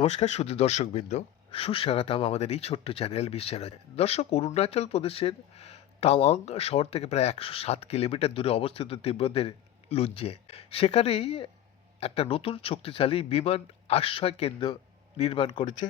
নমস্কার শুধু দর্শকবৃন্দ। সুস্বাগতম আমাদের এই ছোট্ট চ্যানেল বিশ্বের দর্শক, অরুণাচল প্রদেশের তাওয়াং শহর থেকে প্রায় একশো সাত কিলোমিটার দূরে অবস্থিত তিব্বতের লুজ্জে। সেখানেই একটা নতুন শক্তিশালী বিমান আশ্রয় কেন্দ্র নির্মাণ করেছে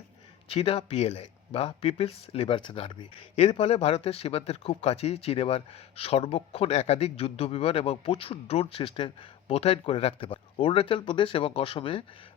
চীনা পিএলএ বা পিপলস লিবারেশন আর্মি। এর ফলে ভারতের সীমান্তের খুব কাছেই চীন এবার সর্বক্ষণ একাধিক যুদ্ধ বিমান এবং প্রচুর ড্রোন সিস্টেম মোতায়েন করে রাখতে পারে। অরুণাচল প্রদেশ এবং অসমে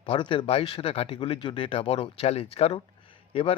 ভারতের বায়ুসেনা ঘাঁটিগুলির জন্য এটা বড় চ্যালেঞ্জ কারণ এবার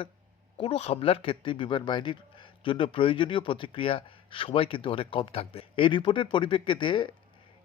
কোনো হামলার ক্ষেত্রে বিমান বাহিনীর জন্য প্রয়োজনীয় প্রতিক্রিয়া সময় কিন্তু অনেক কম থাকবে। এই রিপোর্টের পরিপ্রেক্ষিতে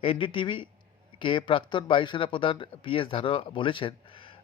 এনডিটিভিকে প্রাক্তন বায়ুসেনা প্রধান পি এস ধানা বলেছেন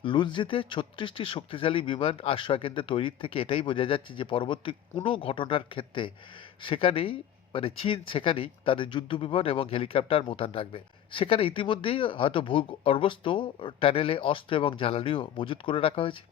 লুজজিতে ছত্রিশটি শক্তিশালী বিমান আশ্রয়কেন্দ্র তৈরির থেকে এটাই বোঝা যাচ্ছে যে পরবর্তী কোনো ঘটনার ক্ষেত্রে সেখানেই মানে চীন সেখানেই তাদের যুদ্ধ বিমান এবং হেলিকপ্টার মোতায়েন রাখবে। সেখানে ইতিমধ্যেই হয়তো ভূ অর্বস্ত টানেলে অস্ত্র এবং জ্বালানিও মজুত করে রাখা হয়েছে।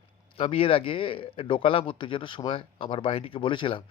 আমি এর আগে ডোকালাম উত্তেজনার সময় আমার বাহিনীকে বলেছিলাম,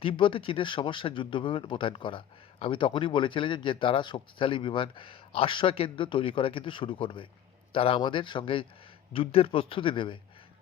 তিব্বতে চীনের সমস্যা যুদ্ধ বিমান মোতায়েন করা। আমি তখনই বলেছিলাম যে- যে তারা শক্তিশালী বিমান আশ্রয় কেন্দ্র তৈরি করা কিন্তু শুরু করবে। তারা আমাদের সঙ্গে যুদ্ধের প্রস্তুতি নেবে।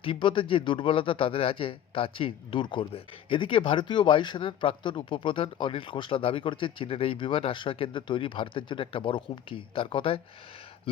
তিব্বতের যে দুর্বলতা তাদের আছে, তা চীন দূর করবে। এদিকে ভারতীয় বায়ুসেনার প্রাক্তন উপপ্রধান অনিল খোসলা দাবি করেছেন, চীনের এই বিমান আশ্রয় কেন্দ্র তৈরি ভারতের জন্য একটা বড় হুমকি। তার কথায়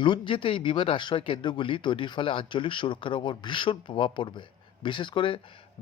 লুঞ্জেতে এই বিমান আশ্রয় কেন্দ্রগুলি তৈরির ফলে আঞ্চলিক সুরক্ষার ওপর ভীষণ প্রভাব পড়বে। বিশেষ করে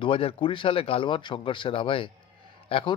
দু কুড়ি সালে গালওয়ান সংঘর্ষের আবায়ে এখন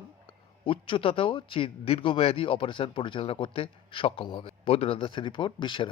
উচ্চতাতেও চীন দীর্ঘমেয়াদী অপারেশন পরিচালনা করতে সক্ষম হবে। বৈদ্যনাথ দাসের রিপোর্ট, বিশ্বের